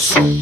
Sous.